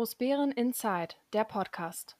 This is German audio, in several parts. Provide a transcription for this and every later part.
Großbären Inside, der Podcast.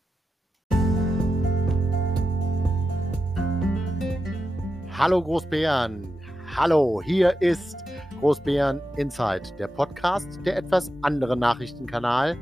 Hallo Großbären, hallo, hier ist Großbären Inside, der Podcast, der etwas andere Nachrichtenkanal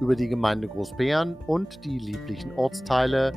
über die Gemeinde Großbären und die lieblichen Ortsteile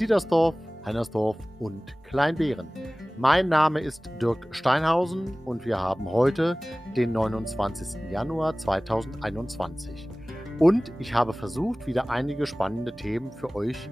Diedersdorf, Heinersdorf und Kleinbären. Mein Name ist Dirk Steinhausen und wir haben heute den 29. Januar 2021. Und ich habe versucht, wieder einige spannende Themen für euch,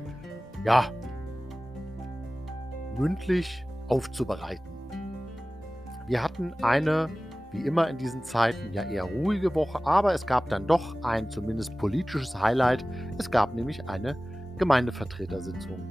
ja, mündlich aufzubereiten. Wir hatten eine, wie immer in diesen Zeiten, ja eher ruhige Woche, aber es gab dann doch ein zumindest politisches Highlight. Es gab nämlich eine Gemeindevertretersitzung.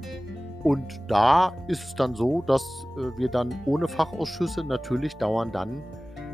Und da ist es dann so, dass äh, wir dann ohne Fachausschüsse natürlich dauern dann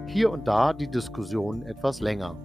hier und da die Diskussionen etwas länger.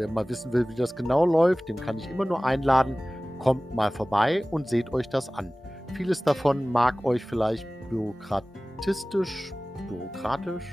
Wer mal wissen will, wie das genau läuft, dem kann ich immer nur einladen, kommt mal vorbei und seht euch das an. Vieles davon mag euch vielleicht bürokratistisch, bürokratisch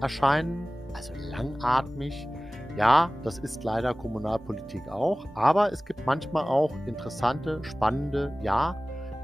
erscheinen, also langatmig. Ja, das ist leider Kommunalpolitik auch, aber es gibt manchmal auch interessante, spannende, ja,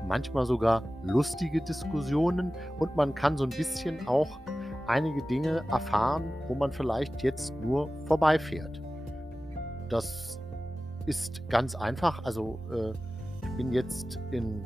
manchmal sogar lustige Diskussionen und man kann so ein bisschen auch einige Dinge erfahren, wo man vielleicht jetzt nur vorbeifährt. Das ist ganz einfach. Also äh, ich bin jetzt in,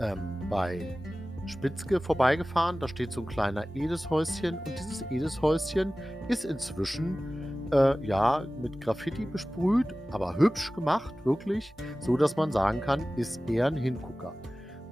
ähm, bei Spitzke vorbeigefahren. Da steht so ein kleiner Edeshäuschen und dieses Edeshäuschen ist inzwischen äh, ja mit Graffiti besprüht, aber hübsch gemacht, wirklich, so dass man sagen kann, ist eher ein Hingucker.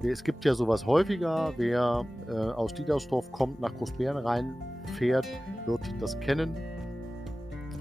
Es gibt ja sowas häufiger. Wer äh, aus Diedersdorf kommt, nach Großbären reinfährt, wird das kennen.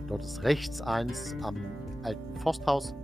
Dort ist rechts eins am alten Forsthaus.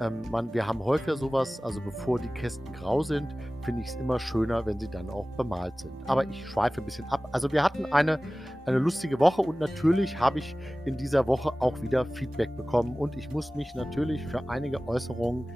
Ähm, man, wir haben häufiger sowas, also bevor die Kästen grau sind, finde ich es immer schöner, wenn sie dann auch bemalt sind. Aber ich schweife ein bisschen ab. Also wir hatten eine, eine lustige Woche und natürlich habe ich in dieser Woche auch wieder Feedback bekommen und ich muss mich natürlich für einige Äußerungen,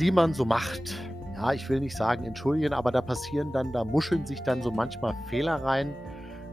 die man so macht, ja, ich will nicht sagen entschuldigen, aber da passieren dann, da muscheln sich dann so manchmal Fehler rein,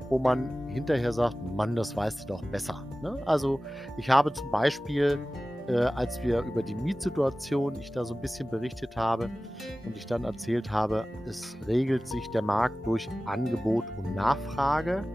wo man hinterher sagt, Mann, das weißt du doch besser. Ne? Also ich habe zum Beispiel, äh, als wir über die Mietsituation, ich da so ein bisschen berichtet habe und ich dann erzählt habe, es regelt sich der Markt durch Angebot und Nachfrage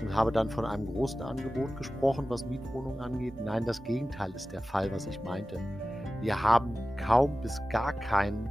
und habe dann von einem großen Angebot gesprochen, was Mietwohnungen angeht. Nein, das Gegenteil ist der Fall, was ich meinte. Wir haben kaum bis gar keinen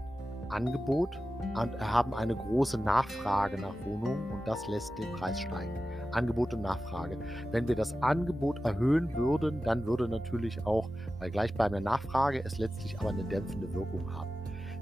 Angebot und haben eine große Nachfrage nach Wohnungen und das lässt den Preis steigen. Angebot und Nachfrage. Wenn wir das Angebot erhöhen würden, dann würde natürlich auch bei gleichbleibender Nachfrage es letztlich aber eine dämpfende Wirkung haben.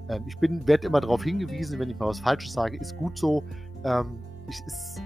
Ähm, ich werde immer darauf hingewiesen, wenn ich mal was Falsches sage, ist gut so. Ähm, ich, ist,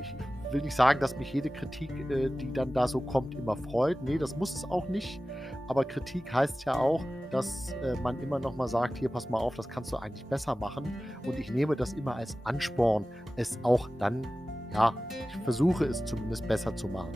ich will nicht sagen, dass mich jede Kritik, äh, die dann da so kommt, immer freut. Nee, das muss es auch nicht. Aber Kritik heißt ja auch, dass äh, man immer noch mal sagt, hier pass mal auf, das kannst du eigentlich besser machen. Und ich nehme das immer als Ansporn, es auch dann, ja, ich versuche es zumindest besser zu machen.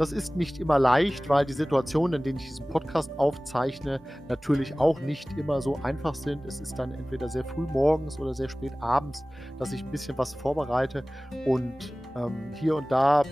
Das ist nicht immer leicht, weil die Situationen, in denen ich diesen Podcast aufzeichne, natürlich auch nicht immer so einfach sind. Es ist dann entweder sehr früh morgens oder sehr spät abends, dass ich ein bisschen was vorbereite. Und ähm, hier und da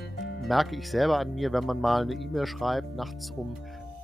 merke ich selber an mir, wenn man mal eine E-Mail schreibt, nachts um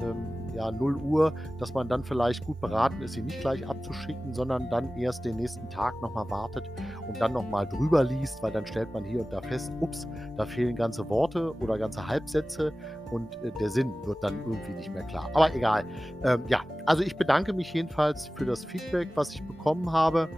ähm, ja, 0 Uhr, dass man dann vielleicht gut beraten ist, sie nicht gleich abzuschicken, sondern dann erst den nächsten Tag nochmal wartet und dann nochmal drüber liest, weil dann stellt man hier und da fest, ups, da fehlen ganze Worte oder ganze Halbsätze und äh, der Sinn wird dann irgendwie nicht mehr klar. Aber egal. Ähm, ja, also ich bedanke mich jedenfalls für das Feedback, was ich bekommen habe.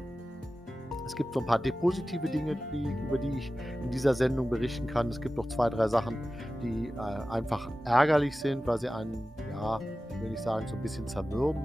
Es gibt so ein paar positive Dinge, die, über die ich in dieser Sendung berichten kann. Es gibt noch zwei, drei Sachen, die äh, einfach ärgerlich sind, weil sie einen, ja, ich will nicht sagen, so ein bisschen zermürben,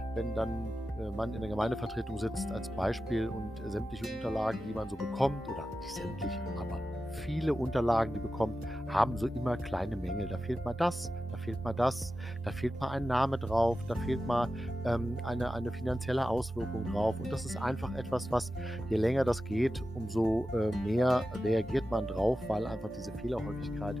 wenn dann äh, man in der Gemeindevertretung sitzt als Beispiel und sämtliche Unterlagen, die man so bekommt, oder nicht sämtliche, aber viele Unterlagen, die bekommt, haben so immer kleine Mängel. Da fehlt mal das, da fehlt mal das, da fehlt mal ein Name drauf, da fehlt mal ähm, eine, eine finanzielle Auswirkung drauf. Und das ist einfach etwas, was je länger das geht, umso äh, mehr reagiert man drauf, weil einfach diese Fehlerhäufigkeit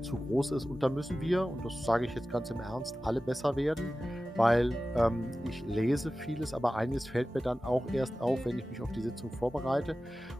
zu groß ist. Und da müssen wir, und das sage ich jetzt ganz im Ernst, alle besser werden, weil ähm, ich lese vieles, aber einiges fällt mir dann auch erst auf, wenn ich mich auf die Sitzung vorbereite.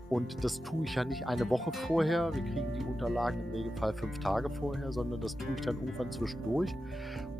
Und das tue ich ja nicht eine Woche vorher. Wir kriegen die Unterlagen im Regelfall fünf Tage vorher, sondern das tue ich dann irgendwann zwischendurch.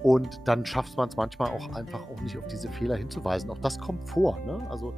Und dann schafft man es manchmal auch einfach auch nicht auf diese Fehler hinzuweisen. Auch das kommt vor. Ne? Also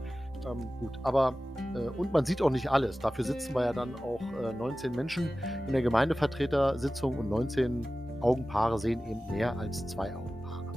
ähm, gut, aber äh, und man sieht auch nicht alles. Dafür sitzen wir ja dann auch äh, 19 Menschen in der Gemeindevertretersitzung und 19 Augenpaare sehen eben mehr als zwei Augenpaare.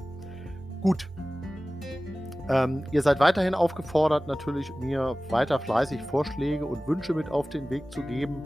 Gut. Ähm, ihr seid weiterhin aufgefordert, natürlich mir weiter fleißig Vorschläge und Wünsche mit auf den Weg zu geben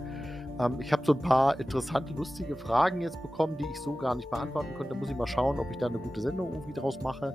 ähm, ich habe so ein paar interessante, lustige Fragen jetzt bekommen, die ich so gar nicht beantworten konnte. Da muss ich mal schauen, ob ich da eine gute Sendung irgendwie draus mache.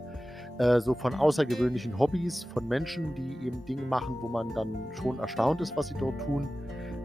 Äh, so von außergewöhnlichen Hobbys, von Menschen, die eben Dinge machen, wo man dann schon erstaunt ist, was sie dort tun.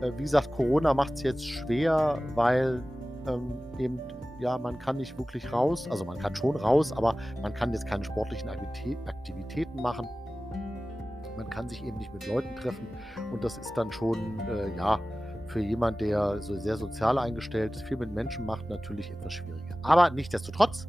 Äh, wie gesagt, Corona macht es jetzt schwer, weil ähm, eben ja, man kann nicht wirklich raus, also man kann schon raus, aber man kann jetzt keine sportlichen Aktivitäten machen. Man kann sich eben nicht mit Leuten treffen und das ist dann schon, äh, ja, für jemand, der so sehr sozial eingestellt ist, viel mit Menschen macht, natürlich etwas schwieriger. Aber nichtsdestotrotz,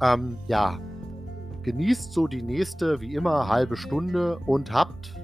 ähm, ja, genießt so die nächste, wie immer, halbe Stunde und habt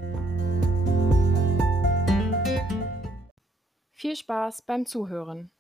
viel Spaß beim Zuhören.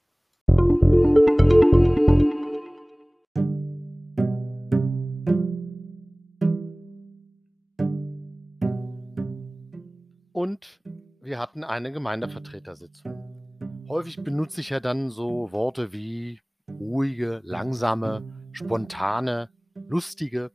Und wir hatten eine Gemeindevertretersitzung. Häufig benutze ich ja dann so Worte wie ruhige, langsame, spontane, lustige.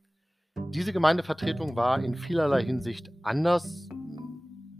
Diese Gemeindevertretung war in vielerlei Hinsicht anders.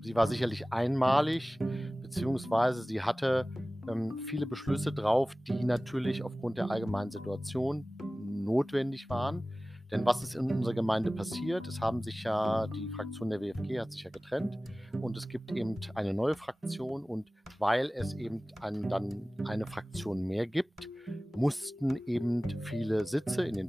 Sie war sicherlich einmalig, beziehungsweise sie hatte ähm, viele Beschlüsse drauf, die natürlich aufgrund der allgemeinen Situation notwendig waren. Denn was ist in unserer Gemeinde passiert? Es haben sich ja, die Fraktion der WFG hat sich ja getrennt und es gibt eben eine neue Fraktion und weil es eben ein, dann eine Fraktion mehr gibt, mussten eben viele Sitze in den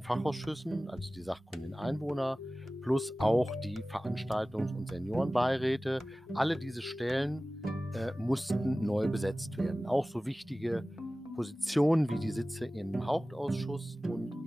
Fachausschüssen, also die sachkundigen Einwohner, plus auch die Veranstaltungs- und Seniorenbeiräte, alle diese Stellen äh, mussten neu besetzt werden. Auch so wichtige Positionen wie die Sitze im Hauptausschuss und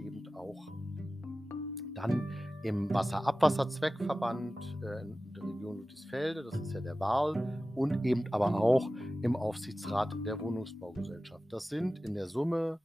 dann im Wasserabwasserzweckverband äh, in der Region Ludwigsfelde, das ist ja der Wahl, und eben aber auch im Aufsichtsrat der Wohnungsbaugesellschaft. Das sind in der Summe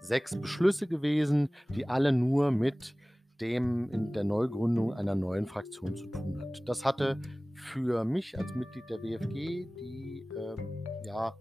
sechs Beschlüsse gewesen, die alle nur mit dem in der Neugründung einer neuen Fraktion zu tun hat. Das hatte für mich als Mitglied der WFG die äh, ja,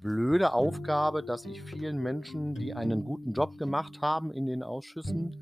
blöde Aufgabe, dass ich vielen Menschen, die einen guten Job gemacht haben in den Ausschüssen,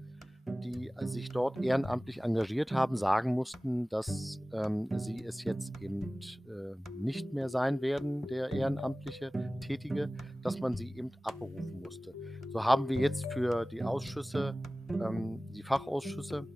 die sich dort ehrenamtlich engagiert haben, sagen mussten, dass ähm, sie es jetzt eben äh, nicht mehr sein werden, der ehrenamtliche Tätige, dass man sie eben abberufen musste. So haben wir jetzt für die Ausschüsse, ähm, die Fachausschüsse,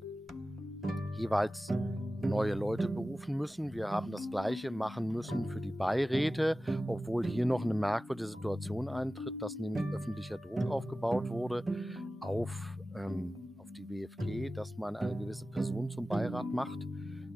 jeweils neue Leute berufen müssen. Wir haben das Gleiche machen müssen für die Beiräte, obwohl hier noch eine merkwürdige Situation eintritt, dass nämlich öffentlicher Druck aufgebaut wurde auf ähm, die WFG, dass man eine gewisse Person zum Beirat macht,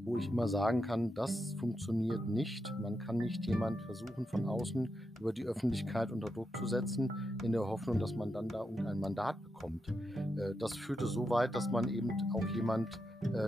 wo ich immer sagen kann, das funktioniert nicht. Man kann nicht jemand versuchen, von außen über die Öffentlichkeit unter Druck zu setzen, in der Hoffnung, dass man dann da irgendein Mandat bekommt. Äh, das führte so weit, dass man eben auch jemand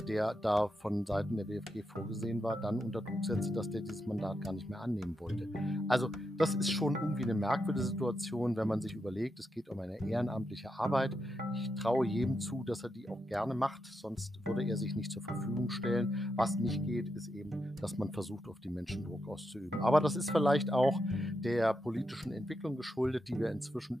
der da von Seiten der WFG vorgesehen war, dann unter Druck setzte, dass der dieses Mandat gar nicht mehr annehmen wollte. Also das ist schon irgendwie eine merkwürdige Situation, wenn man sich überlegt, es geht um eine ehrenamtliche Arbeit. Ich traue jedem zu, dass er die auch gerne macht, sonst würde er sich nicht zur Verfügung stellen. Was nicht geht, ist eben, dass man versucht, auf die Menschen Druck auszuüben. Aber das ist vielleicht auch der politischen Entwicklung geschuldet, die wir inzwischen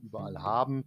überall haben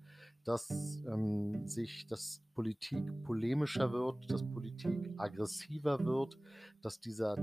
dass ähm, sich das Politik polemischer wird, dass Politik aggressiver wird, dass dieser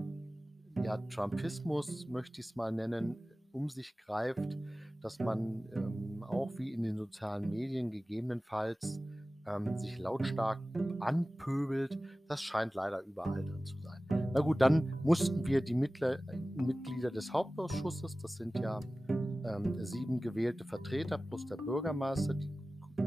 ja, Trumpismus, möchte ich es mal nennen, um sich greift, dass man ähm, auch wie in den sozialen Medien gegebenenfalls ähm, sich lautstark anpöbelt. Das scheint leider überall drin zu sein. Na gut, dann mussten wir die Mitglieder, Mitglieder des Hauptausschusses, das sind ja ähm, sieben gewählte Vertreter plus der Bürgermeister, die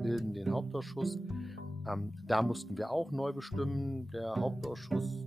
bilden den Hauptausschuss. Ähm, da mussten wir auch neu bestimmen. Der Hauptausschuss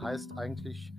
heißt eigentlich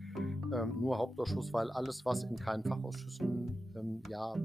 ähm, nur Hauptausschuss, weil alles, was in keinen Fachausschüssen ähm, ja,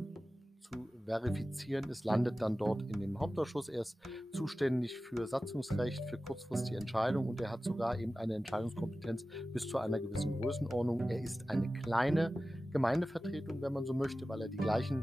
zu verifizieren ist, landet dann dort in dem Hauptausschuss. Er ist zuständig für Satzungsrecht, für kurzfristige Entscheidungen und er hat sogar eben eine Entscheidungskompetenz bis zu einer gewissen Größenordnung. Er ist eine kleine Gemeindevertretung, wenn man so möchte, weil er die gleichen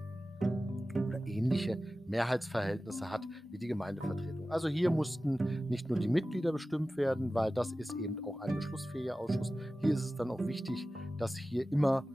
oder ähnliche Mehrheitsverhältnisse hat wie die Gemeindevertretung. Also hier mussten nicht nur die Mitglieder bestimmt werden, weil das ist eben auch ein beschlussfähiger Ausschuss. Hier ist es dann auch wichtig, dass hier immer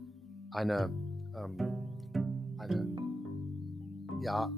eine, ähm, eine ja,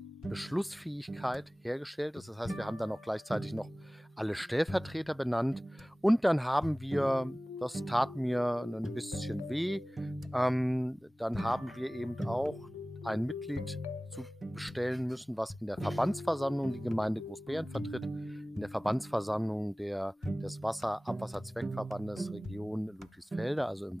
Beschlussfähigkeit hergestellt ist. Das heißt, wir haben dann auch gleichzeitig noch alle Stellvertreter benannt und dann haben wir, das tat mir ein bisschen weh, ähm, dann haben wir eben auch ein Mitglied zu bestellen müssen, was in der Verbandsversammlung die Gemeinde Großbären vertritt, in der Verbandsversammlung der, des Wasser Abwasserzweckverbandes Region Ludwigsfelde, also im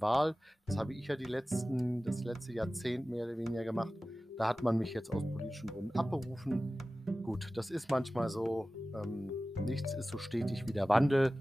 Wahl. Das habe ich ja die letzten, das letzte Jahrzehnt mehr oder weniger gemacht. Da hat man mich jetzt aus politischen Gründen abberufen. Gut, das ist manchmal so. Ähm, nichts ist so stetig wie der Wandel.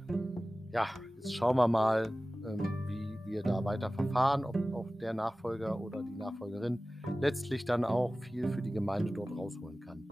Ja, jetzt schauen wir mal, ähm, wir da weiter verfahren, ob auch der Nachfolger oder die Nachfolgerin letztlich dann auch viel für die Gemeinde dort rausholen kann.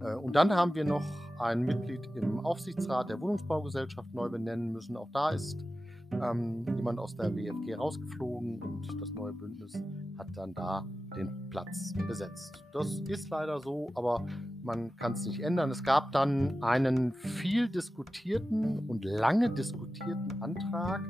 Äh, und dann haben wir noch ein Mitglied im Aufsichtsrat der Wohnungsbaugesellschaft neu benennen müssen. Auch da ist ähm, jemand aus der WFG rausgeflogen und das neue Bündnis hat dann da den Platz besetzt. Das ist leider so, aber man kann es nicht ändern. Es gab dann einen viel diskutierten und lange diskutierten Antrag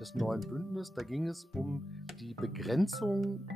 des neuen Bündnisses. Da ging es um die Begrenzung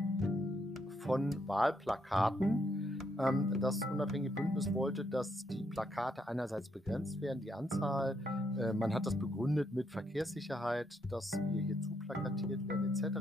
von Wahlplakaten. Ähm, das unabhängige Bündnis wollte, dass die Plakate einerseits begrenzt werden, die Anzahl. Äh, man hat das begründet mit Verkehrssicherheit, dass wir hier zu plakatiert werden etc.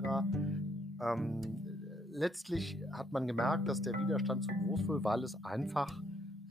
Ähm, letztlich hat man gemerkt, dass der Widerstand zu groß wird, weil es einfach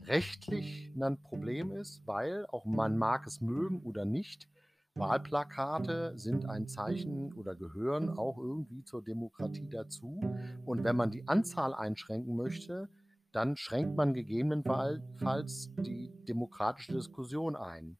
rechtlich ein Problem ist, weil auch man mag es mögen oder nicht, Wahlplakate sind ein Zeichen oder gehören auch irgendwie zur Demokratie dazu. Und wenn man die Anzahl einschränken möchte, dann schränkt man gegebenenfalls die demokratische Diskussion ein.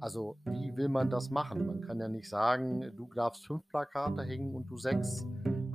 Also wie will man das machen? Man kann ja nicht sagen, du darfst fünf Plakate hängen und du sechs.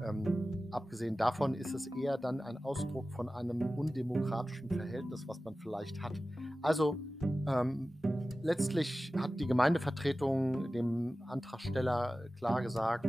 Ähm, abgesehen davon ist es eher dann ein Ausdruck von einem undemokratischen Verhältnis, was man vielleicht hat. Also ähm, letztlich hat die Gemeindevertretung dem Antragsteller klar gesagt,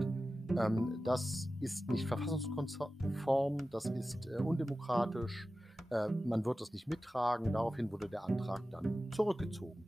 ähm, das ist nicht verfassungskonform, das ist äh, undemokratisch, äh, man wird es nicht mittragen. Daraufhin wurde der Antrag dann zurückgezogen.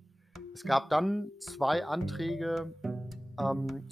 Es gab dann zwei Anträge, ähm,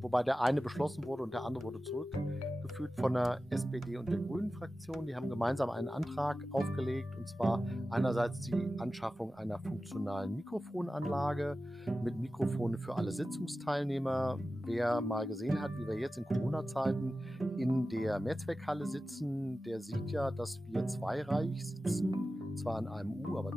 wobei der eine beschlossen wurde und der andere wurde zurückgeführt von der SPD und der Grünen Fraktion. Die haben gemeinsam einen Antrag aufgelegt und zwar einerseits die Anschaffung einer funktionalen Mikrofonanlage mit Mikrofone für alle Sitzungsteilnehmer. Wer mal gesehen hat, wie wir jetzt in Corona-Zeiten in der Mehrzweckhalle sitzen, der sieht ja, dass wir zweireich sitzen zwar in einem U, aber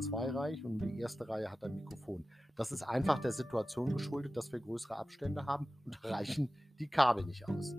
zweireich und die erste Reihe hat ein Mikrofon. Das ist einfach der Situation geschuldet, dass wir größere Abstände haben und reichen die Kabel nicht aus.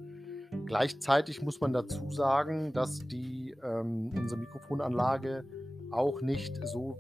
Gleichzeitig muss man dazu sagen, dass die, ähm, unsere Mikrofonanlage auch nicht so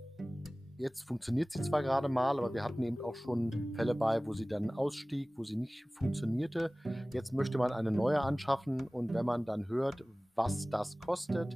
Jetzt funktioniert sie zwar gerade mal, aber wir hatten eben auch schon Fälle bei, wo sie dann ausstieg, wo sie nicht funktionierte. Jetzt möchte man eine neue anschaffen und wenn man dann hört, was das kostet,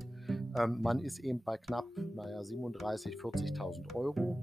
ähm, man ist eben bei knapp, naja, 37.000, 40.000 Euro.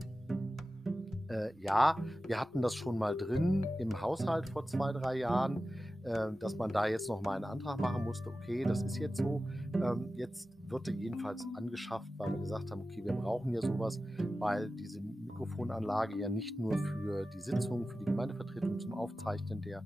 Äh, ja, wir hatten das schon mal drin im Haushalt vor zwei, drei Jahren, äh, dass man da jetzt nochmal einen Antrag machen musste. Okay, das ist jetzt so. Ähm, jetzt wird er jedenfalls angeschafft, weil wir gesagt haben, okay, wir brauchen ja sowas, weil diese Mikrofonanlage ja nicht nur für die Sitzung, für die Gemeindevertretung zum Aufzeichnen der,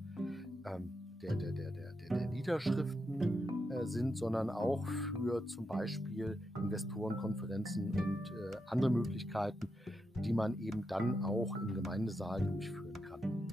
ähm, der, der, der, der, der Niederschriften äh, sind, sondern auch für zum Beispiel Investorenkonferenzen und äh, andere Möglichkeiten, die man eben dann auch im Gemeindesaal durchführen kann.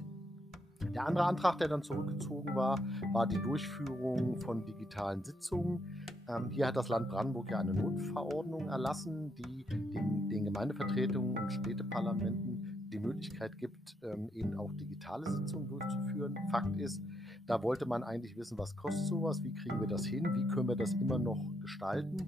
Der andere Antrag, der dann zurückgezogen war, war die Durchführung von digitalen Sitzungen. Ähm, hier hat das Land Brandenburg ja eine Notverordnung erlassen, die den, den Gemeindevertretungen und Städteparlamenten die Möglichkeit gibt, ähm, eben auch digitale Sitzungen durchzuführen. Fakt ist, da wollte man eigentlich wissen, was kostet sowas, wie kriegen wir das hin, wie können wir das immer noch gestalten.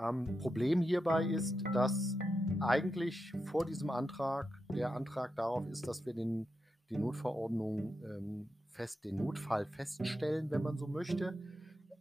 Ähm, Problem hierbei ist, dass eigentlich vor diesem Antrag der Antrag darauf ist, dass wir den, die Notverordnung ähm, fest, den Notfall feststellen, wenn man so möchte.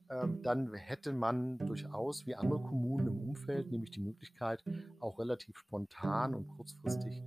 ähm, dann hätte man durchaus wie andere Kommunen im Umfeld nämlich die Möglichkeit, auch relativ spontan und kurzfristig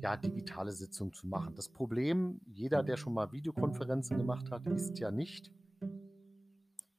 ja, digitale Sitzungen zu machen. Das Problem, jeder, der schon mal Videokonferenzen gemacht hat, ist ja nicht,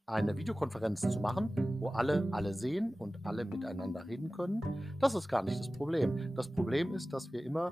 eine Videokonferenz zu machen, wo alle alle sehen und alle miteinander reden können. Das ist gar nicht das Problem. Das Problem ist, dass wir immer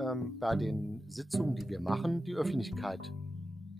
ähm, bei den Sitzungen, die wir machen, die Öffentlichkeit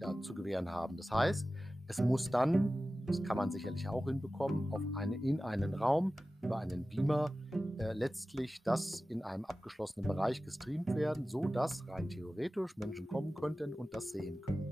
ja, zu gewähren haben. Das heißt, es muss dann, das kann man sicherlich auch hinbekommen, auf eine, in einen Raum über einen Beamer äh, letztlich das in einem abgeschlossenen Bereich gestreamt werden, so dass rein theoretisch Menschen kommen könnten und das sehen können.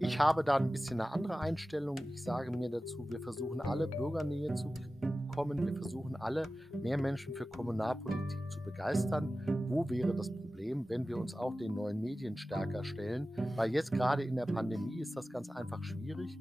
Ich habe da ein bisschen eine andere Einstellung. Ich sage mir dazu, wir versuchen alle Bürgernähe zu bekommen. Wir versuchen alle mehr Menschen für Kommunalpolitik zu begeistern. Wo wäre das Problem, wenn wir uns auch den neuen Medien stärker stellen? Weil jetzt gerade in der Pandemie ist das ganz einfach schwierig.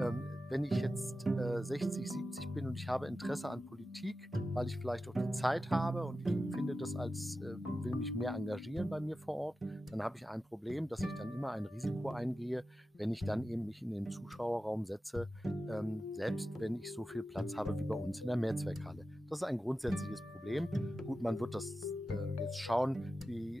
Ähm, wenn ich jetzt äh, 60, 70 bin und ich habe Interesse an Politik, weil ich vielleicht auch die Zeit habe und ich finde das als, äh, will mich mehr engagieren bei mir vor Ort, dann habe ich ein Problem, dass ich dann immer ein Risiko eingehe, wenn ich dann eben mich in den Zuschauerraum setze, ähm, selbst wenn ich so viel Platz habe wie bei uns in der Mehrzweckhalle. Das ist ein grundsätzliches Problem. Gut, man wird das äh, jetzt schauen, wie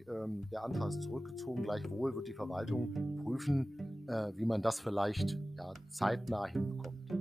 ähm, der Antrag ist zurückgezogen. Gleichwohl wird die Verwaltung prüfen, äh, wie man das vielleicht ja, zeitnah hinbekommt.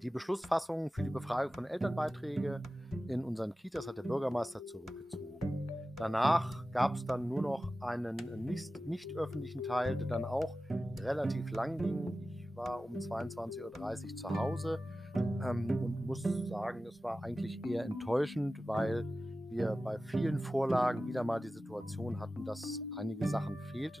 Die Beschlussfassung für die Befragung von Elternbeiträgen in unseren Kitas hat der Bürgermeister zurückgezogen. Danach gab es dann nur noch einen nicht, nicht öffentlichen Teil, der dann auch relativ lang ging. Ich war um 22.30 Uhr zu Hause ähm, und muss sagen, es war eigentlich eher enttäuschend, weil wir bei vielen Vorlagen wieder mal die Situation hatten, dass einige Sachen fehlten.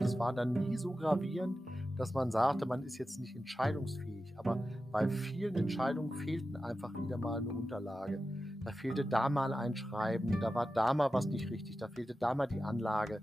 Das war dann nie so gravierend, dass man sagte, man ist jetzt nicht entscheidungsfähig. Aber bei vielen Entscheidungen fehlten einfach wieder mal eine Unterlage. Da fehlte da mal ein Schreiben, da war da mal was nicht richtig, da fehlte da mal die Anlage.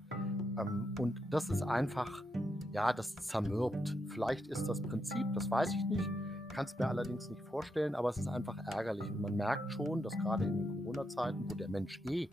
Ähm, und das ist einfach, ja, das zermürbt. Vielleicht ist das Prinzip, das weiß ich nicht kann es mir allerdings nicht vorstellen, aber es ist einfach ärgerlich. Und man merkt schon, dass gerade in den Corona-Zeiten, wo der Mensch eh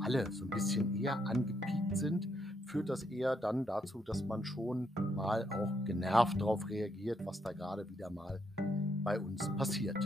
alle so ein bisschen eher angepiekt sind, führt das eher dann dazu, dass man schon mal auch genervt darauf reagiert, was da gerade wieder mal bei uns passiert.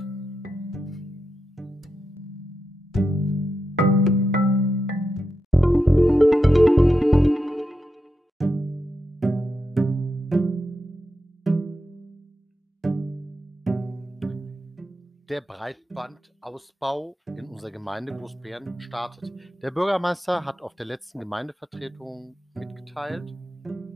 Der Breitbandausbau in unserer Gemeinde Großbären startet. Der Bürgermeister hat auf der letzten Gemeindevertretung mitgeteilt,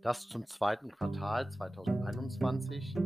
dass zum zweiten Quartal 2021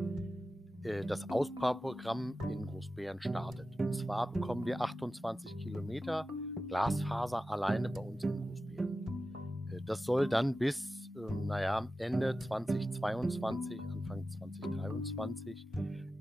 äh, das Ausbauprogramm in Großbären startet. Und zwar bekommen wir 28 Kilometer Glasfaser alleine bei uns in Großbären. Äh, das soll dann bis, äh, naja, Ende 2022, Anfang 2023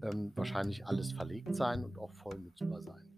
ähm, wahrscheinlich alles verlegt sein und auch voll nutzbar sein.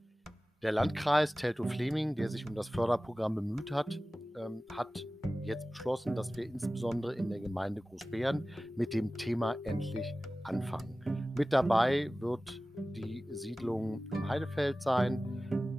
Der Landkreis Teltow-Fleming, der sich um das Förderprogramm bemüht hat, ähm, hat jetzt beschlossen, dass wir insbesondere in der Gemeinde Großbären mit dem Thema endlich anfangen. Mit dabei wird die Siedlung im Heidefeld sein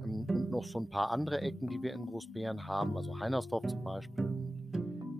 ähm, und noch so ein paar andere Ecken, die wir in Großbären haben, also Heinersdorf zum Beispiel,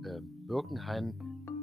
äh, Birkenhain,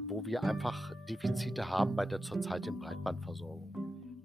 wo wir einfach Defizite haben bei der zurzeitigen Breitbandversorgung.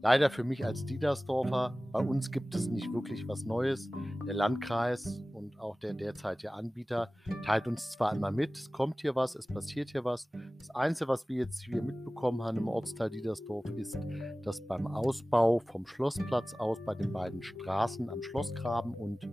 Leider für mich als Diedersdorfer, bei uns gibt es nicht wirklich was Neues. Der Landkreis und auch der derzeitige Anbieter teilt uns zwar einmal mit, es kommt hier was, es passiert hier was. Das Einzige, was wir jetzt hier mitbekommen haben im Ortsteil Diedersdorf, ist, dass beim Ausbau vom Schlossplatz aus bei den beiden Straßen am Schlossgraben und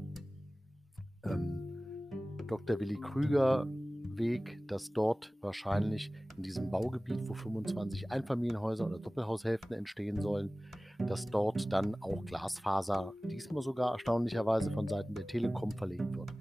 ähm, Dr. Willi Krüger Weg, dass dort wahrscheinlich in diesem Baugebiet, wo 25 Einfamilienhäuser oder Doppelhaushälften entstehen sollen, dass dort dann auch Glasfaser, diesmal sogar erstaunlicherweise von Seiten der Telekom verlegt wird.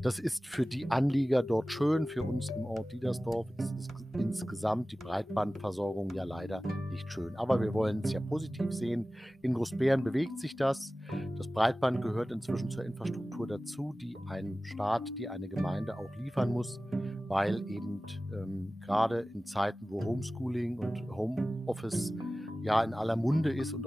Das ist für die Anlieger dort schön, für uns im Ort Diedersdorf ist es insgesamt die Breitbandversorgung ja leider nicht schön. Aber wir wollen es ja positiv sehen. In Großbären bewegt sich das. Das Breitband gehört inzwischen zur Infrastruktur dazu, die ein Staat, die eine Gemeinde auch liefern muss, weil eben ähm, gerade in Zeiten, wo Homeschooling und Homeoffice ja in aller Munde ist und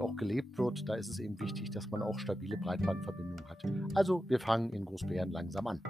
auch gelebt wird, da ist es eben wichtig, dass man auch stabile Breitbandverbindungen hat. Also wir fangen in Großbären langsam an.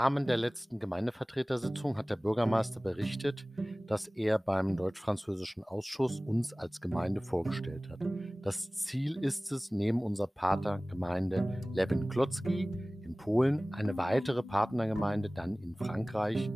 Rahmen der letzten Gemeindevertretersitzung hat der Bürgermeister berichtet, dass er beim deutsch-französischen Ausschuss uns als Gemeinde vorgestellt hat. Das Ziel ist es, neben unserer Partnergemeinde Lewin Klotzki in Polen eine weitere Partnergemeinde dann in Frankreich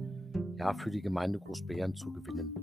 ja, für die Gemeinde Großbären zu gewinnen.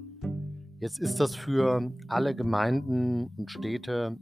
Jetzt ist das für alle Gemeinden und Städte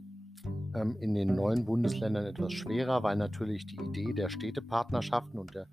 in den neuen Bundesländern etwas schwerer, weil natürlich die Idee der Städtepartnerschaften und der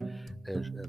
äh, äh,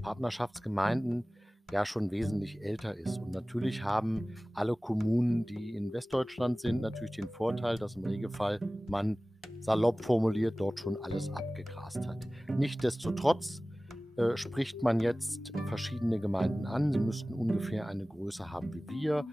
Partnerschaftsgemeinden ja schon wesentlich älter ist. Und natürlich haben alle Kommunen, die in Westdeutschland sind, natürlich den Vorteil, dass im Regelfall man salopp formuliert dort schon alles abgegrast hat. Nichtsdestotrotz äh, spricht man jetzt verschiedene Gemeinden an. Sie müssten ungefähr eine Größe haben wie wir.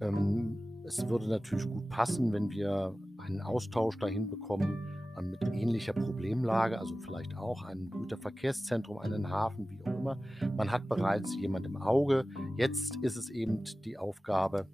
Ähm, es würde natürlich gut passen, wenn wir einen Austausch dahin bekommen mit ähnlicher Problemlage, also vielleicht auch ein Güterverkehrszentrum, einen Hafen, wie auch immer. Man hat bereits jemand im Auge. Jetzt ist es eben die Aufgabe,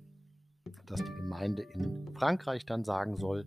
dass die Gemeinde in Frankreich dann sagen soll,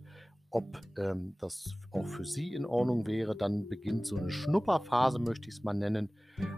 ob ähm, das auch für sie in Ordnung wäre. Dann beginnt so eine Schnupperphase, möchte ich es mal nennen.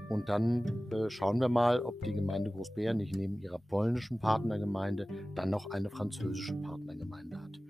Und dann äh, schauen wir mal, ob die Gemeinde Großbären nicht neben ihrer polnischen Partnergemeinde dann noch eine französische Partnergemeinde hat.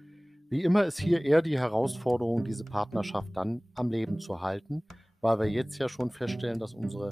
Wie immer ist hier eher die Herausforderung, diese Partnerschaft dann am Leben zu halten, weil wir jetzt ja schon feststellen, dass unsere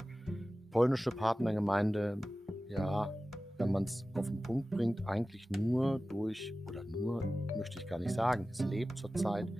polnische Partnergemeinde, ja, wenn man es auf den Punkt bringt, eigentlich nur durch, oder nur möchte ich gar nicht sagen, es lebt zurzeit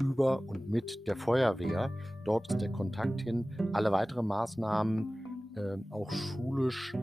über und mit der Feuerwehr. Dort ist der Kontakt hin. Alle weiteren Maßnahmen, auch schulisch,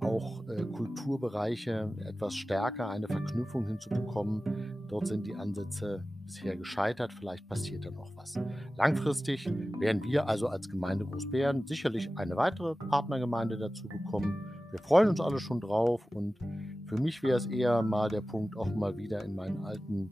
auch äh, Kulturbereiche etwas stärker eine Verknüpfung hinzubekommen. Dort sind die Ansätze bisher gescheitert. Vielleicht passiert da noch was. Langfristig werden wir also als Gemeinde Großbären sicherlich eine weitere Partnergemeinde dazu bekommen. Wir freuen uns alle schon drauf und für mich wäre es eher mal der Punkt, auch mal wieder in meinen alten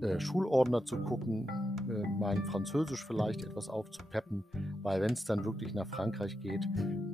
äh, Schulordner zu gucken, äh, mein Französisch vielleicht etwas aufzupeppen, weil wenn es dann wirklich nach Frankreich geht,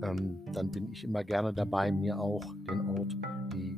ähm, dann bin ich immer gerne dabei, mir auch den Ort, die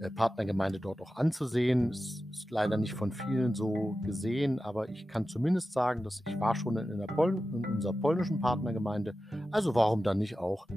äh, Partnergemeinde dort auch anzusehen. Es ist leider nicht von vielen so gesehen, aber ich kann zumindest sagen, dass ich war schon in, Pol in unserer polnischen Partnergemeinde, also warum dann nicht auch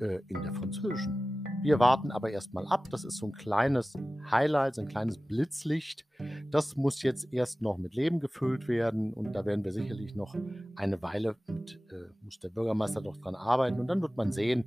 äh, in der französischen? Wir warten aber erstmal ab. Das ist so ein kleines Highlight, so ein kleines Blitzlicht. Das muss jetzt erst noch mit Leben gefüllt werden und da werden wir sicherlich noch eine Weile mit, äh, muss der Bürgermeister doch dran arbeiten und dann wird man sehen,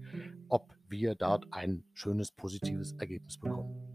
ob wir dort ein schönes, positives Ergebnis bekommen.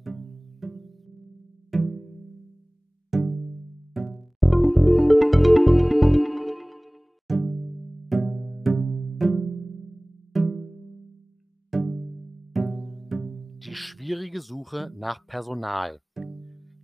Suche nach Personal.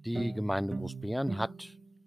Die Gemeinde Großbären hat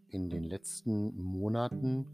in den letzten Monaten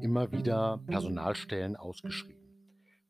immer wieder Personalstellen ausgeschrieben.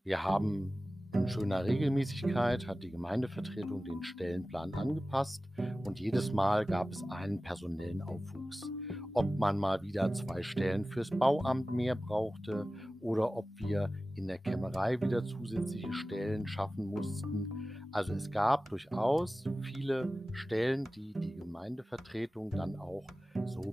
Wir haben in schöner Regelmäßigkeit hat die Gemeindevertretung den Stellenplan angepasst und jedes Mal gab es einen personellen Aufwuchs. Ob man mal wieder zwei Stellen fürs Bauamt mehr brauchte oder ob wir in der Kämmerei wieder zusätzliche Stellen schaffen mussten. Also es gab durchaus viele Stellen, die die Gemeindevertretung dann auch so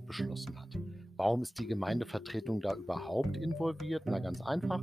beschlossen hat. Warum ist die Gemeindevertretung da überhaupt involviert? Na ganz einfach.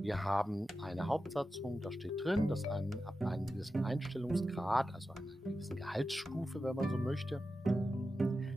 Wir haben eine Hauptsatzung, da steht drin, dass ein, ab einem gewissen Einstellungsgrad, also einer gewissen Gehaltsstufe, wenn man so möchte,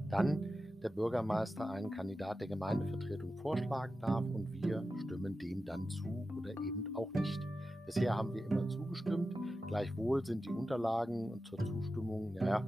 dann der Bürgermeister einen Kandidat der Gemeindevertretung vorschlagen darf und wir stimmen dem dann zu oder eben auch nicht. Bisher haben wir immer zugestimmt. Gleichwohl sind die Unterlagen zur Zustimmung, ja,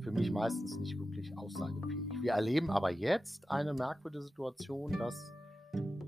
für mich meistens nicht wirklich aussagefähig. Wir erleben aber jetzt eine merkwürdige Situation, dass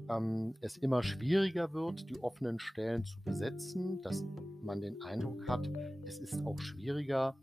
ähm, es immer schwieriger wird, die offenen Stellen zu besetzen, dass man den Eindruck hat, es ist auch schwieriger,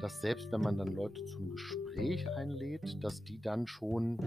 dass selbst wenn man dann Leute zum Gespräch einlädt, dass die dann schon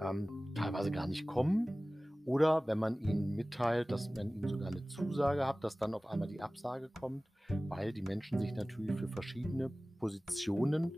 ähm, teilweise gar nicht kommen. Oder wenn man ihnen mitteilt, dass man ihnen sogar eine Zusage hat, dass dann auf einmal die Absage kommt, weil die Menschen sich natürlich für verschiedene Positionen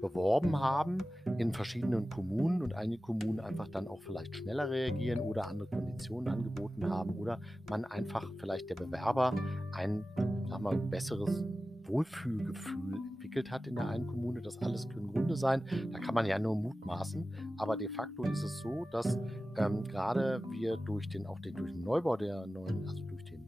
beworben haben in verschiedenen Kommunen und einige Kommunen einfach dann auch vielleicht schneller reagieren oder andere Konditionen angeboten haben oder man einfach vielleicht der Bewerber ein sag mal, besseres Wohlfühlgefühl entwickelt hat in der einen Kommune. Das alles können Gründe sein. Da kann man ja nur mutmaßen. Aber de facto ist es so, dass ähm, gerade wir durch den, auch den, durch den Neubau der neuen, also durch den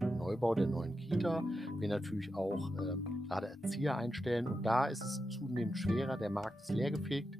Neubau der neuen Kita, wir natürlich auch ähm, gerade Erzieher einstellen. Und da ist es zunehmend schwerer. Der Markt ist leergefegt.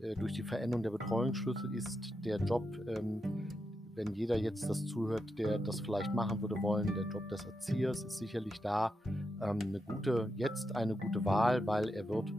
Äh, durch die Veränderung der Betreuungsschlüssel ist der Job ähm, wenn jeder jetzt das zuhört, der das vielleicht machen würde wollen, der Job des Erziehers ist sicherlich da ähm, eine gute, jetzt eine gute Wahl, weil er wird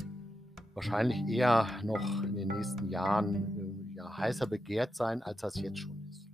wahrscheinlich eher noch in den nächsten Jahren äh, ja, heißer begehrt sein, als das jetzt schon ist.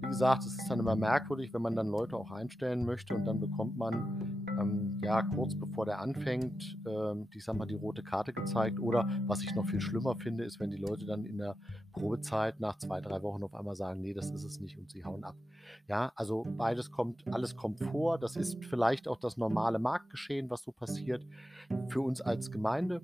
Wie gesagt, es ist dann immer merkwürdig, wenn man dann Leute auch einstellen möchte und dann bekommt man ähm, ja, kurz bevor der anfängt, ähm, ich sag mal, die rote Karte gezeigt. Oder was ich noch viel schlimmer finde, ist, wenn die Leute dann in der Probezeit nach zwei, drei Wochen auf einmal sagen, nee, das ist es nicht und sie hauen ab. Ja, also beides kommt, alles kommt vor. Das ist vielleicht auch das normale Marktgeschehen, was so passiert. Für uns als Gemeinde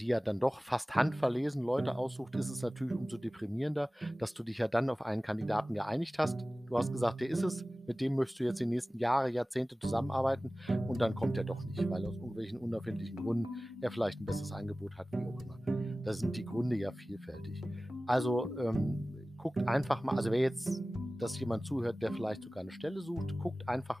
die ja dann doch fast handverlesen Leute aussucht, ist es natürlich umso deprimierender, dass du dich ja dann auf einen Kandidaten geeinigt hast. Du hast gesagt, der ist es, mit dem möchtest du jetzt die nächsten Jahre, Jahrzehnte zusammenarbeiten und dann kommt er doch nicht, weil aus irgendwelchen unerfindlichen Gründen er vielleicht ein besseres Angebot hat, wie auch immer. Da sind die Gründe ja vielfältig. Also ähm, guckt einfach mal, also wer jetzt dass jemand zuhört, der vielleicht sogar eine Stelle sucht, guckt einfach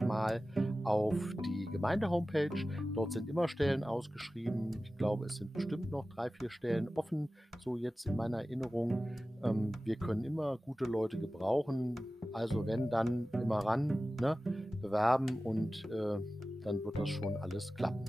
mal auf die Gemeinde-Homepage. Dort sind immer Stellen ausgeschrieben. Ich glaube, es sind bestimmt noch drei, vier Stellen offen, so jetzt in meiner Erinnerung. Ähm, wir können immer gute Leute gebrauchen. Also wenn, dann immer ran, ne? bewerben und äh, dann wird das schon alles klappen.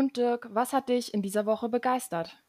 Und Dirk, was hat dich in dieser Woche begeistert?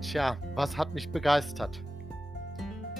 Tja, was hat mich begeistert?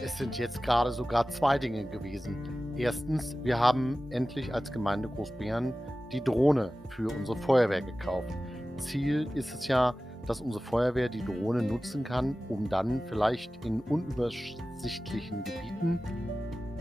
Es sind jetzt gerade sogar zwei Dinge gewesen. Erstens, wir haben endlich als Gemeinde Großbären die Drohne für unsere Feuerwehr gekauft. Ziel ist es ja, dass unsere Feuerwehr die Drohne nutzen kann, um dann vielleicht in unübersichtlichen Gebieten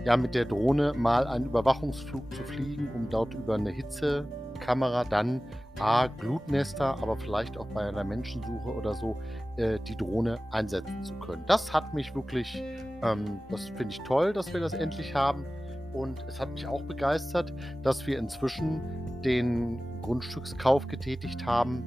ja, mit der Drohne mal einen Überwachungsflug zu fliegen, um dort über eine Hitzekamera dann A, Glutnester, aber vielleicht auch bei einer Menschensuche oder so äh, die Drohne einsetzen zu können. Das hat mich wirklich, ähm, das finde ich toll, dass wir das endlich haben. Und es hat mich auch begeistert, dass wir inzwischen den Grundstückskauf getätigt haben,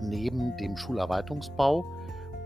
neben dem Schulerweiterungsbau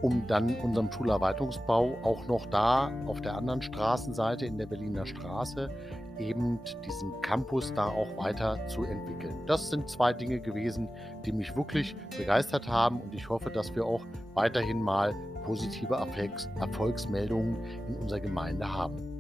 um dann unserem Schulerweiterungsbau auch noch da auf der anderen Straßenseite in der Berliner Straße eben diesen Campus da auch weiter zu entwickeln. Das sind zwei Dinge gewesen, die mich wirklich begeistert haben und ich hoffe, dass wir auch weiterhin mal positive Erfolgs Erfolgsmeldungen in unserer Gemeinde haben.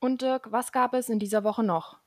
Und Dirk, was gab es in dieser Woche noch?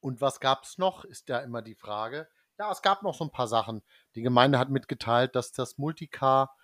Und was gab es noch, ist ja immer die Frage. Ja, es gab noch so ein paar Sachen. Die Gemeinde hat mitgeteilt, dass das Multicar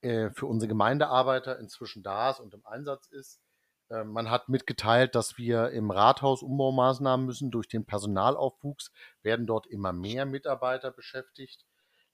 äh, für unsere Gemeindearbeiter inzwischen da ist und im Einsatz ist. Äh, man hat mitgeteilt, dass wir im Rathaus Umbaumaßnahmen müssen. Durch den Personalaufwuchs werden dort immer mehr Mitarbeiter beschäftigt.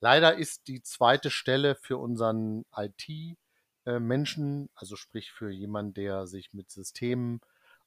Leider ist die zweite Stelle für unseren IT-Menschen, äh, also sprich für jemanden, der sich mit Systemen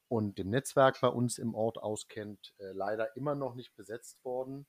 und dem Netzwerk bei uns im Ort auskennt, äh, leider immer noch nicht besetzt worden.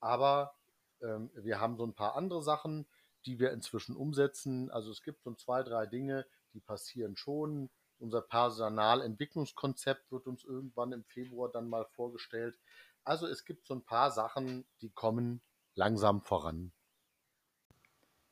Aber ähm, wir haben so ein paar andere Sachen, die wir inzwischen umsetzen. Also es gibt so zwei, drei Dinge, die passieren schon. Unser Personalentwicklungskonzept wird uns irgendwann im Februar dann mal vorgestellt. Also es gibt so ein paar Sachen, die kommen langsam voran.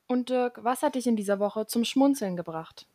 Und Dirk, was hat dich in dieser Woche zum Schmunzeln gebracht?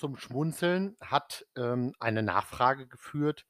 Zum Schmunzeln hat ähm, eine Nachfrage geführt.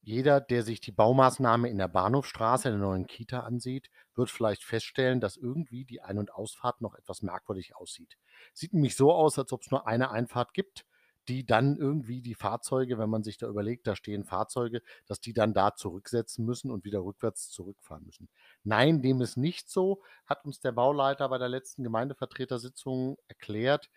Jeder, der sich die Baumaßnahme in der Bahnhofstraße in der neuen Kita ansieht, wird vielleicht feststellen, dass irgendwie die Ein- und Ausfahrt noch etwas merkwürdig aussieht. Sieht nämlich so aus, als ob es nur eine Einfahrt gibt, die dann irgendwie die Fahrzeuge, wenn man sich da überlegt, da stehen Fahrzeuge, dass die dann da zurücksetzen müssen und wieder rückwärts zurückfahren müssen. Nein, dem ist nicht so, hat uns der Bauleiter bei der letzten Gemeindevertretersitzung erklärt.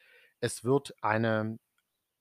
Es wird eine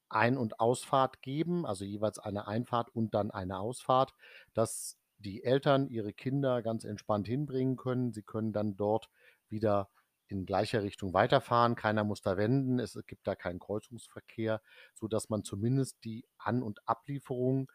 Ein- und Ausfahrt geben, also jeweils eine Einfahrt und dann eine Ausfahrt, dass die Eltern ihre Kinder ganz entspannt hinbringen können. Sie können dann dort wieder in gleicher Richtung weiterfahren. Keiner muss da wenden. Es gibt da keinen Kreuzungsverkehr, sodass man zumindest die An- und Ablieferung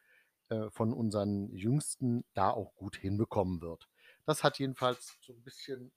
äh, von unseren Jüngsten da auch gut hinbekommen wird. Das hat jedenfalls so ein bisschen,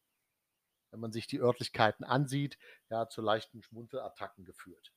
wenn man sich die Örtlichkeiten ansieht, ja, zu leichten Schmuntelattacken geführt.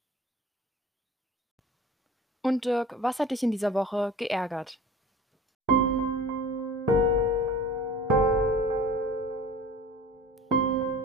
Und Dirk, was hat dich in dieser Woche geärgert?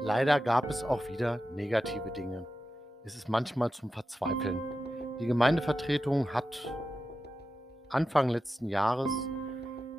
Leider gab es auch wieder negative Dinge. Es ist manchmal zum Verzweifeln. Die Gemeindevertretung hat Anfang letzten Jahres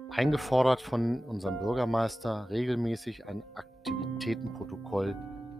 eingefordert von unserem Bürgermeister, regelmäßig ein Aktivitätenprotokoll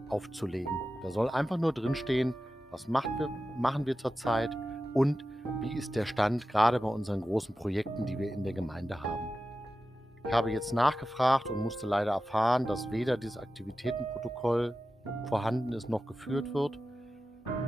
aufzulegen. Da soll einfach nur drinstehen, was wir, machen wir zurzeit und wie ist der Stand gerade bei unseren großen Projekten, die wir in der Gemeinde haben. Ich habe jetzt nachgefragt und musste leider erfahren, dass weder dieses Aktivitätenprotokoll vorhanden ist noch geführt wird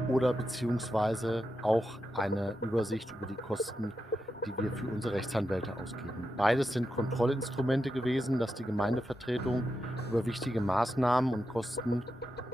oder beziehungsweise auch eine Übersicht über die Kosten, die wir für unsere Rechtsanwälte ausgeben. Beides sind Kontrollinstrumente gewesen, dass die Gemeindevertretung über wichtige Maßnahmen und Kosten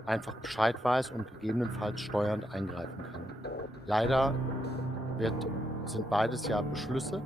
einfach Bescheid weiß und gegebenenfalls steuernd eingreifen kann. Leider wird, sind beides ja Beschlüsse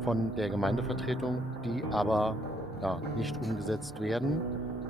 von der Gemeindevertretung, die aber ja, nicht umgesetzt werden.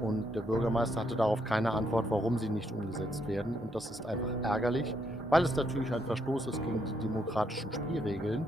Und der Bürgermeister hatte darauf keine Antwort, warum sie nicht umgesetzt werden. Und das ist einfach ärgerlich, weil es natürlich ein Verstoß ist gegen die demokratischen Spielregeln,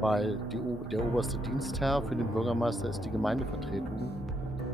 weil die, der oberste Dienstherr für den Bürgermeister ist die Gemeindevertretung.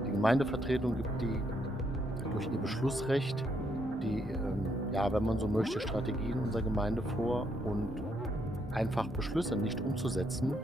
Die Gemeindevertretung gibt die durch ihr Beschlussrecht die, ähm, ja, wenn man so möchte, Strategien unserer Gemeinde vor und einfach Beschlüsse nicht umzusetzen,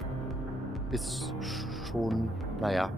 ist schon, naja,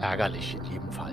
ärgerlich in jedem Fall.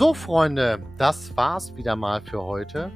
So, Freunde, das war's wieder mal für heute.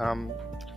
Ähm,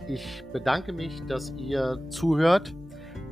ich bedanke mich, dass ihr zuhört.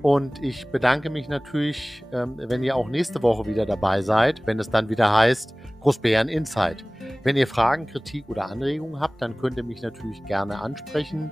Und ich bedanke mich natürlich, ähm, wenn ihr auch nächste Woche wieder dabei seid, wenn es dann wieder heißt Großbären Insight. Wenn ihr Fragen, Kritik oder Anregungen habt, dann könnt ihr mich natürlich gerne ansprechen.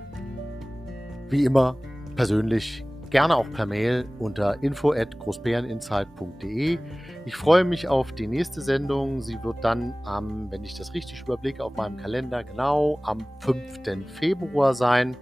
Wie immer persönlich, gerne auch per Mail unter info at großbäreninsight.de. Ich freue mich auf die nächste Sendung. Sie wird dann am, wenn ich das richtig überblicke, auf meinem Kalender genau am 5. Februar sein.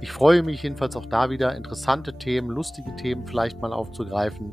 Ich freue mich jedenfalls auch da wieder interessante Themen, lustige Themen vielleicht mal aufzugreifen.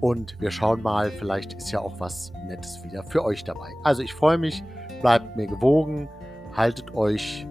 Und wir schauen mal, vielleicht ist ja auch was Nettes wieder für euch dabei. Also ich freue mich, bleibt mir gewogen, haltet euch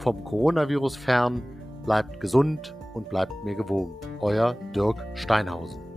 vom Coronavirus fern, bleibt gesund und bleibt mir gewogen. Euer Dirk Steinhausen.